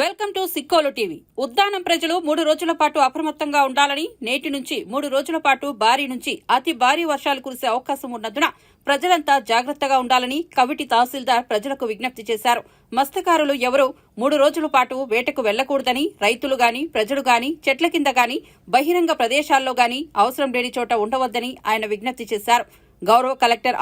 Welcome to Sikkolu TV. Uddanam ప్రజలు మూడు రోజుల పాటు అప్రమత్తంగా ఉండాలని నేటి నుంచి మూడు రోజుల పాటు భారీ నుంచి అతి భారీ వర్షాలు కురిసే అవకాశం ఉన్నందున ప్రజలంతా జాగ్రత్తగా ఉండాలని కవిటి తహసీల్దార్ ప్రజలకు విజ్ఞప్తి చేశారు. మత్స్యకారులు ఎవరూ మూడు రోజుల పాటు వేటకు వెళ్ళకూడదని రైతులు గాని ప్రజలు గాని చెట్ల కింద గాని బహిరంగ ప్రదేశాల్లో గాని అవసరం లేని చోట ఉండవద్దని ఆయన విజ్ఞప్తి చేశారు. గౌరవ కలెక్టర్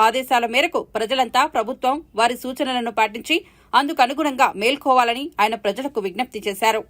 ఆదేశాల మేరకు ప్రజలంతా ప్రభుత్వం వారి సూచనలను పాటించి అందుకు అనుగుణంగా మేల్కోవాలని ఆయన ప్రజలకు విజ్ఞప్తి చేశారు.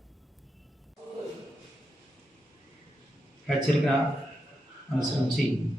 అనుసరించి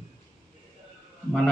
మన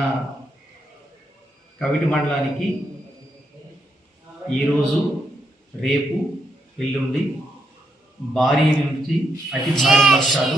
కవిటి మండలానికి ఈరోజు రేపు ఎల్లుండి భారీ నుంచి అతి భారీ వర్షాలు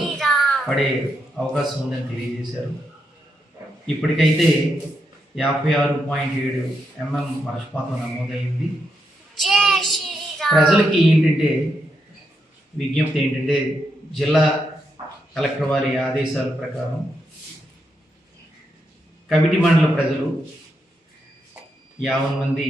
పడే అవకాశం ఉందని తెలియజేశారు. ఇప్పటికైతే యాభై ఆరు పాయింట్ ఏడు ఎంఎం వర్షపాతం నమోదైంది. ప్రజలకి ఏంటంటే విజ్ఞప్తి ఏంటంటే జిల్లా కలెక్టర్ వారి ఆదేశాల ప్రకారం కమిటీ మండల ప్రజలు యావన్ మంది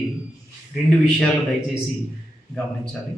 రెండు విషయాలు దయచేసి గమనించాలి.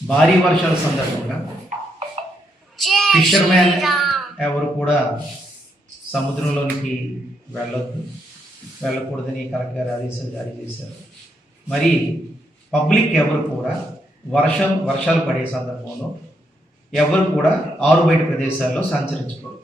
భారీ వర్షాల సందర్భంగా ఫిషర్మ్యాన్ ఎవరు కూడా సముద్రంలోనికి వెళ్ళొద్దు. వెళ్ళకూడదని కలెక్టర్ గారు ఆదేశాలు జారీ చేశారు. మరి పబ్లిక్ ఎవరు కూడా వర్షం వర్షాలు పడే సందర్భంలో ఎవరు కూడా ఆరు బయట ప్రదేశాల్లో సంచరించకూడదు.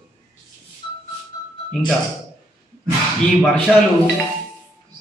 ఇంకా ఈ వర్షాలు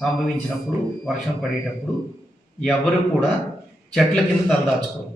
సంభవించినప్పుడు వర్షం పడేటప్పుడు ఎవరు కూడా చెట్ల కింద తలదాచుకోరు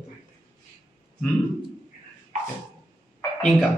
ఇంకా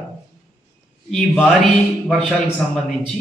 ఈ భారీ వర్షాలకు సంబంధించి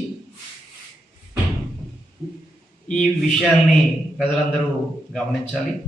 ఈ విషయాల్ని ప్రజలందరూ గమనించాలి.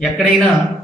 ఎక్కడైనా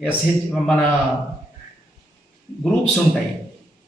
ఎస్హెచ్ మన గ్రూప్స్ ఉంటాయి.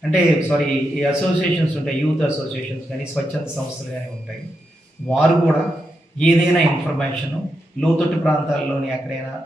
అంటే సారీ ఈ అసోసియేషన్స్ ఉంటాయి యూత్ అసోసియేషన్స్ కానీ స్వచ్ఛంద సంస్థలు కానీ ఉంటాయి. వారు కూడా ఏదైనా ఇన్ఫర్మేషను లోతట్టు ప్రాంతాల్లోని ఎక్కడైనా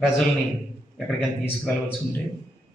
ప్రజల్ని ఎక్కడికైనా తీసుకువెళ్ళవలసి ఉంటే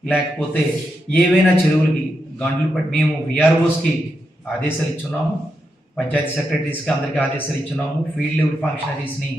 లేకపోతే ఏవైనా చెరువులకి గంటలు పట్టి మేము విఆర్ఓస్కి ఆదేశాలు ఇచ్చున్నాము. పంచాయతీ సెక్రటరీస్కి అందరికీ ఆదేశాలు ఇచ్చున్నాము. ఫీల్డ్ లెవెల్ ఫంక్షనరీస్ని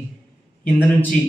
కింద నుంచి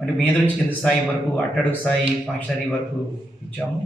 అంటే మీద నుంచి కింద స్థాయి వరకు అట్టడుగు స్థాయి ఫంక్షనరీ వరకు ఇచ్చాము.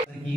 అందరికీ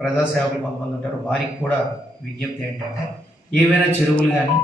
ప్రజాసేవకులు కొంతమంది ఉంటారు. వారికి కూడా విజ్ఞప్తి ఏంటంటే ఏవైనా చెరువులు కానీ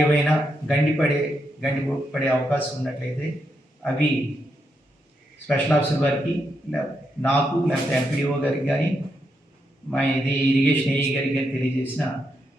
ఏవైనా గండి పడే గండి పడే అవకాశం ఉన్నట్లయితే అవి స్పెషల్ ఆఫీసర్ వారికి నాకు లేకపోతే ఎంపీడీఓ గారికి కానీ మా ఇది ఇరిగేషన్ ఏఈ గారికి కానీ తెలియజేసిన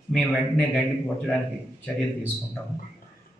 మేము వెంటనే గండికి పొచ్చడానికి చర్యలు తీసుకుంటాము.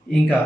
ఇంకా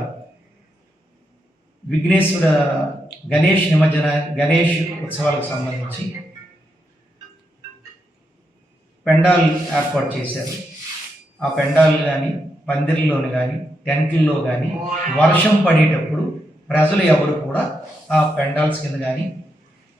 విఘ్నేశ్వర గణేష్ నిమజ్జన గణేష్ ఉత్సవాలకు సంబంధించి పెండాల్ ఏర్పాటు చేశారు. ఆ పెండాల్ కానీ పందిరిలోని కానీ టెంట్లలో కానీ వర్షం పడేటప్పుడు ప్రజలు ఎవరు కూడా ఆ పెండాల్స్ కింద కానీ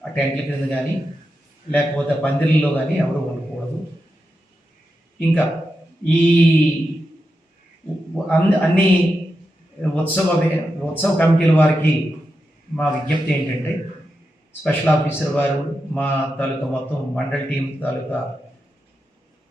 ఆ టెంట్ల కింద కానీ లేకపోతే పందిరిలో కానీ ఎవరు ఉండకూడదు. ఇంకా ఈ అన్ని అన్ని ఉత్సవ ఉత్సవ కమిటీల వారికి మా విజ్ఞప్తి ఏంటంటే స్పెషల్ ఆఫీసర్ వారు మా తాలూకా మొత్తం మండల్ టీం తాలూకా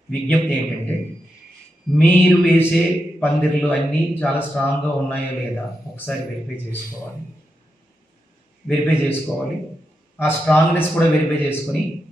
విజ్ఞప్తి ఏంటంటే మీరు వేసే పందిర్లు అన్నీ చాలా స్ట్రాంగ్గా ఉన్నాయో లేదా ఒకసారి వెరిఫై చేసుకోవాలి. వెరిఫై చేసుకోవాలి. ఆ స్ట్రాంగ్నెస్ కూడా వెరిఫై చేసుకుని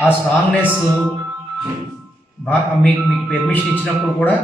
ఆ స్ట్రాంగ్నెస్ మీకు మీకు పెర్మిషన్ ఇచ్చినప్పుడు కూడా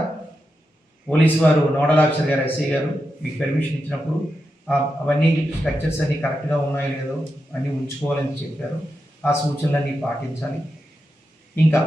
పోలీస్ వారు నోడల్ ఆఫీసర్ గారు ఎస్ఐ గారు మీకు పెర్మిషన్ ఇచ్చినప్పుడు అవన్నీ స్ట్రక్చర్స్ అన్నీ కరెక్ట్గా ఉన్నాయో లేదో అన్నీ ఉంచుకోవాలని చెప్పారు. ఆ సూచనలన్నీ పాటించాలి. ఇంకా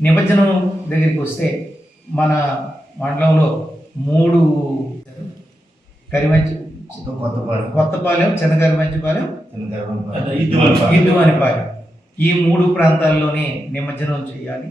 నిమజ్జనం దగ్గరికి వస్తే మన మండలంలో మూడు కరిమంచి కొత్తపాడు కొత్తపాలెం చిన్నకరిమంచిపాలెం. హిందువానిపాలెం ఈ మూడు ప్రాంతాల్లోనే నిమజ్జనం చేయాలి.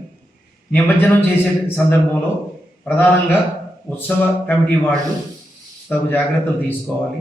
నిమజ్జనం చేసే సందర్భంలో ప్రధానంగా ఉత్సవ కమిటీ వాళ్ళు తగు జాగ్రత్తలు తీసుకోవాలి.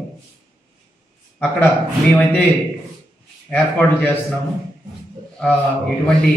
అక్కడ మేమైతే ఏర్పాట్లు చేస్తున్నాము. ఎటువంటి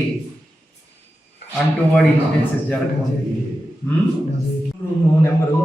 అంటువాడి ఇన్సిడెన్సెస్ జరగకుండా number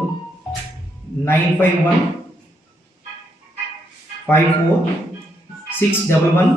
nine five one five four six double one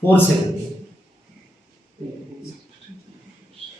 four seven.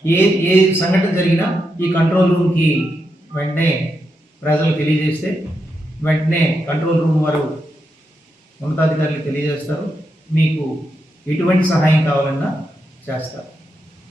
ఏ ఏ సంఘటన జరిగినా ఈ కంట్రోల్ రూమ్కి వెంటనే ప్రజలు తెలియజేస్తే వెంటనే కంట్రోల్ రూమ్ వారు ఉన్నతాధికారులకు తెలియజేస్తారు. మీకు ఎటువంటి సహాయం కావాలన్నా చేస్తారు.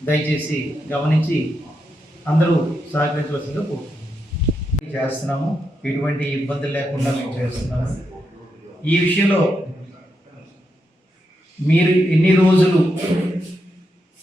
దయచేసి గమనించి అందరూ సహకరించవలసిందిగా కోరుతున్నాము చేస్తున్నాము. ఎటువంటి ఇబ్బందులు లేకుండా మేము చేస్తున్నాము. ఈ విషయంలో మీరు ఎన్ని రోజులు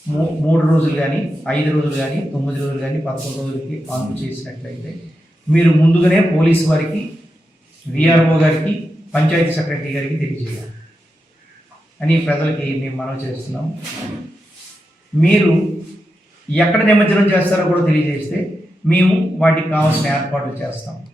మూ- మూడు రోజులు కానీ ఐదు రోజులు కానీ తొమ్మిది రోజులు కానీ పదకొండు రోజులకి ఆన్పు చేసినట్లయితే మీరు ముందుగానే పోలీసు వారికి విఆర్ఓ గారికి పంచాయతీ సెక్రటరీ గారికి తెలియజేయాలి. అని ప్రజలకి మేము మనవి చేస్తున్నాం. మీరు ఎక్కడ నిమజ్జనం చేస్తారో కూడా తెలియజేస్తే మేము వాటికి కావాల్సిన ఏర్పాట్లు చేస్తాం.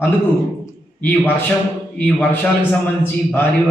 అందుకు ఈ వర్షం ఈ వర్షాలకు సంబంధించి భారీ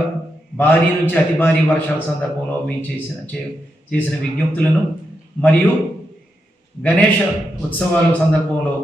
భారీ నుంచి అతి భారీ వర్షాల సందర్భంలో మేము చేసిన చే- చేసిన విజ్ఞప్తులను మరియు గణేష ఉత్సవాల సందర్భంలో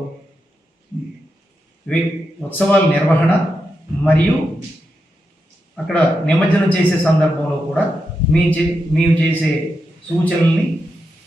వి- ఉత్సవాల నిర్వహణ మరియు అక్కడ నిమజ్జనం చేసే సందర్భంలో కూడా మేము చే మేము చేసే సూచనల్ని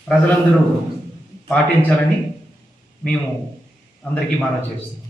ప్రజలందరూ పాటించాలని మేము అందరికీ మనం చేస్తున్నాం.